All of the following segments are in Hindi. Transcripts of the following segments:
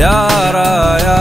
प्यार आया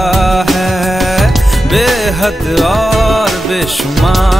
है बेहद और बेशुमार।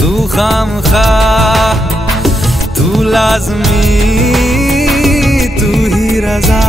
खाम खा तू लाजमी तू ही रजा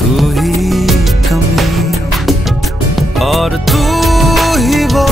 तू ही कमी और तू ही वो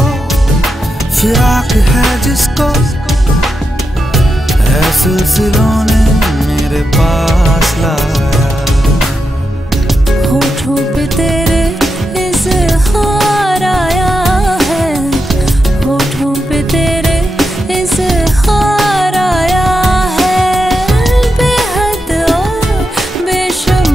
फिराक है जिसको है सिलसिलों ने मेरे पास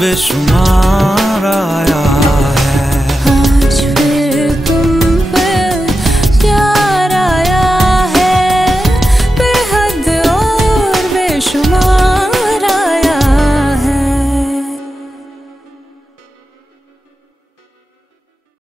बेशुमार आया।